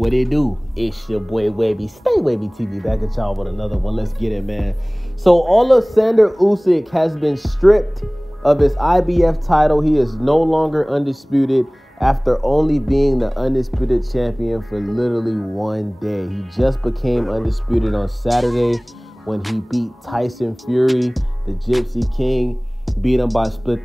What it do? It's your boy Wavy. Stay Wavy TV. Back at y'all with another one. Let's get it, man. So Alexander Usyk has been stripped of his IBF title. He is no longer undisputed after only being the undisputed champion for literally one day. He just became undisputed on Saturday when he beat Tyson Fury, the Gypsy King, beat him by split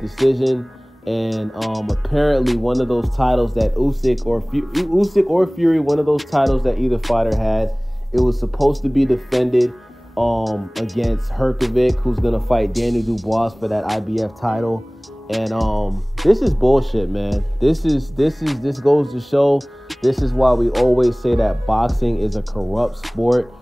decision. And um, apparently, one of those titles that Usyk or Usyk or Fury, one of those titles that either fighter had, it was supposed to be defended um, against Hrgovic, who's gonna fight Daniel Dubois for that IBF title. And um, this is bullshit, man. This is this is this goes to show. This is why we always say that boxing is a corrupt sport.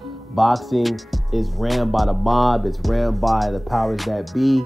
Boxing is ran by the mob. It's ran by the powers that be,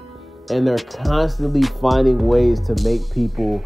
and they're constantly finding ways to make people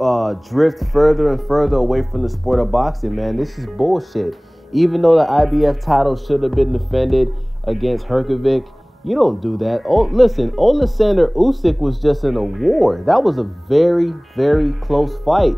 uh, drift further and further away from the sport of boxing. Man, this is bullshit. Even though the IBF title should have been defended against Hrgovic, you don't do that. Oh, listen, Alexander Usyk was just in a war. That was a very, very close fight.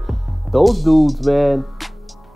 Those dudes, man,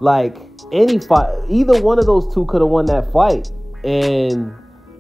like any fight, either one of those two could have won that fight. And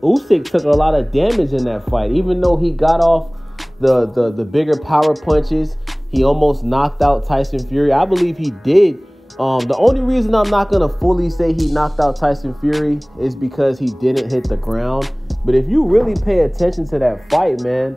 Usyk took a lot of damage in that fight, even though he got off the the, the bigger power punches. He almost knocked out Tyson Fury. I believe he did um, the only reason I'm not gonna fully say he knocked out Tyson Fury is because he didn't hit the ground. But if you really pay attention to that fight, man,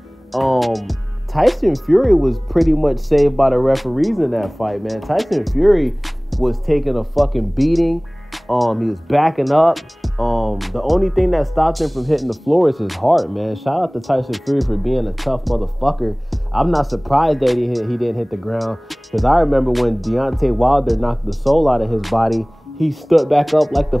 um, Tyson Fury was pretty much saved by the referees in that fight, man. Tyson Fury was taking a fucking beating. Um, he was backing up. Um, the only thing that stopped him from hitting the floor is his heart, man. Shout out to Tyson Fury for being a tough motherfucker. I'm not surprised that he hit, he didn't hit the ground because I remember when Deontay Wilder knocked the soul out of his body, he stood back up like the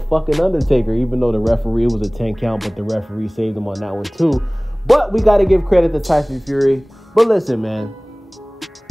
fucking Undertaker, even though the referee was a 10 count, but the referee saved him on that one too. But we got to give credit to Tyson Fury. But listen, man,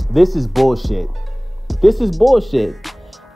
this is bullshit. This is bullshit.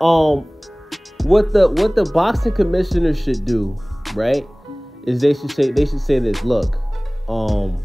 Um, what the what the boxing commissioner should do, right? Is they should say they should say this. Look, um,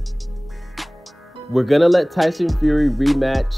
we're gonna let Tyson Fury rematch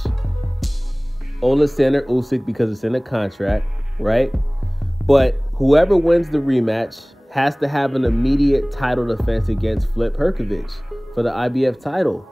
Alexander Usyk because it's in a contract, right? But whoever wins the rematch has to have an immediate title defense against Flip Hrgovic for the IBF title.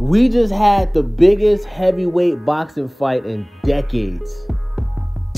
We just had the biggest heavyweight boxing fight in decades.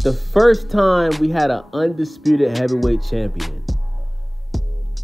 The first time we had an undisputed heavyweight champion.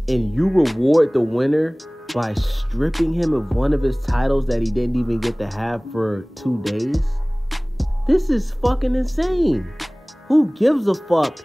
And you reward the winner by stripping him of one of his titles that he didn't even get to have for two days? This is fucking insane. Who gives a fuck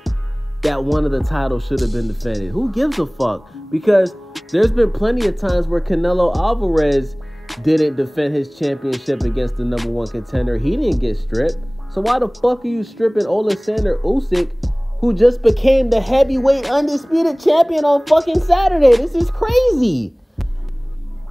that one of the titles should have been defended? Who gives a fuck? Because there's been plenty of times where Canelo Alvarez didn't defend his championship against the number one contender. He didn't get stripped. So why the fuck are you stripping Alexander Usyk, who just became the heavyweight undisputed champion on fucking Saturday? This is crazy.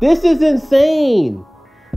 This is insane.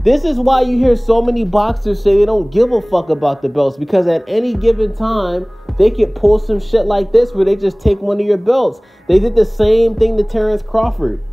This is why you hear so many boxers say they don't give a fuck about the belts because at any given time they could pull some shit like this where they just take one of your belts. They did the same thing to Terrence Crawford.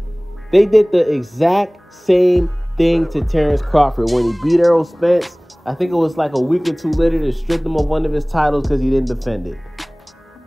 They did the exact same thing to Terrence Crawford when he beat Errol Spence I think it was like a week or two later to strip him of one of his titles because he didn't defend it.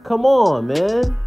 Come on, man.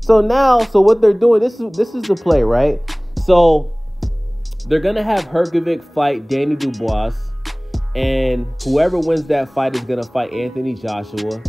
So now, so what they're doing, this is this is the play, right? So they're gonna have Hrgovic fight Danny Dubois, and whoever wins that fight is gonna fight Anthony Joshua.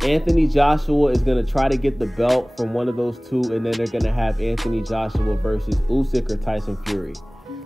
Anthony Joshua is gonna try to get the belt from one of those two, and then they're gonna have Anthony Joshua versus Usyk or Tyson Fury.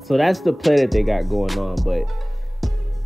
So that's the play that they got going on. But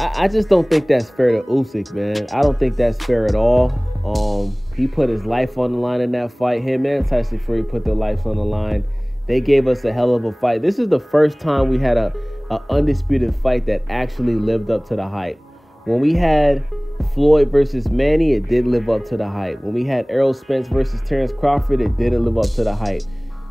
I, I just don't think that's fair to Usyk, man. I don't think that's fair at all. Um, he put his life on the line in that fight. Him and Tyson Fury put their lives on the line. They gave us a hell of a fight. This is the first time we had a, a undisputed fight that actually lived up to the hype. When we had Floyd versus Manny, it did live up to the hype. When we had Errol Spence versus Terrence Crawford, it didn't live up to the hype.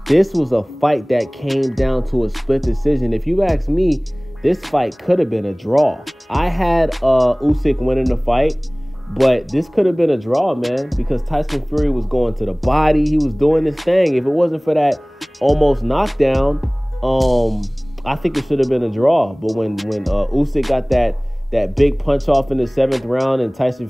This was a fight that came down to a split decision. If you ask me, this fight could have been a draw. I had uh, Usyk winning the fight, but this could have been a draw, man, because Tyson Fury was going to the body. He was doing this thing. If it wasn't for that almost knockdown, um, I think it should have been a draw. But when when uh, Usyk got that that big punch off in the seventh round and Tyson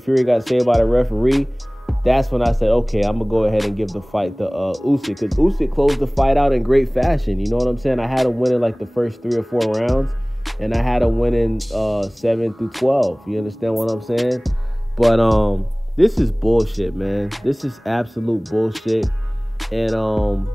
Fury got saved by the referee, that's when I said, okay, I'm gonna go ahead and give the fight to uh, Usyk because Usyk closed the fight out in great fashion. You know what I'm saying? I had him winning like the first three or four rounds, and I had a winning uh, seven through twelve. You understand what I'm saying? But um, this is bullshit, man. This is absolute bullshit, and um,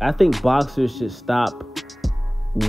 I think boxers should stop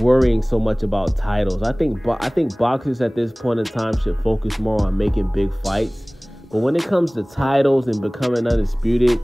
worrying so much about titles. I think I think boxers at this point in time should focus more on making big fights. But when it comes to titles and becoming undisputed,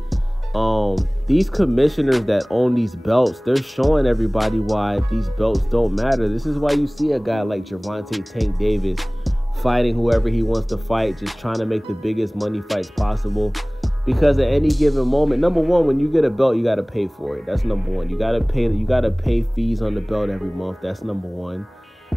um, these commissioners that own these belts, they're showing everybody why these belts don't matter. This is why you see a guy like Gervonta Tank Davis fighting whoever he wants to fight, just trying to make the biggest money fights possible. Because at any given moment, number one, when you get a belt, you gotta pay for it. That's number one. You gotta pay you gotta pay fees on the belt every month. That's number one.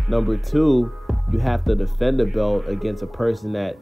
Number two, you have to defend the belt against a person that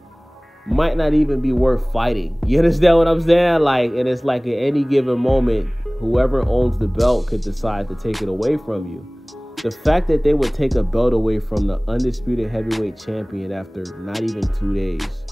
might not even be worth fighting. You understand what I'm saying? Like, and it's like at any given moment, whoever owns the belt could decide to take it away from you. The fact that they would take a belt away from the undisputed heavyweight champion after not even two days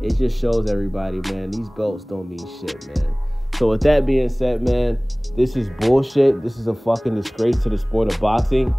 it just shows everybody, man, these belts don't mean shit, man. So with that being said, man, this is bullshit. This is a fucking disgrace to the sport of boxing.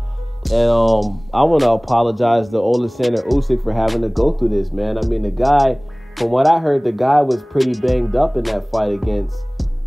And um, I want to apologize to Alexander Usyk for having to go through this, man. I mean, the guy, from what I heard, the guy was pretty banged up in that fight against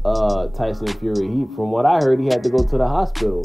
uh, Tyson Fury. He, from what I heard, he had to go to the hospital.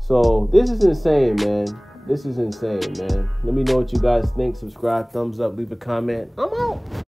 So this is insane, man. This is insane, man. Let me know what you guys think. Subscribe, thumbs up, leave a comment. I'm out.